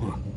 Huh.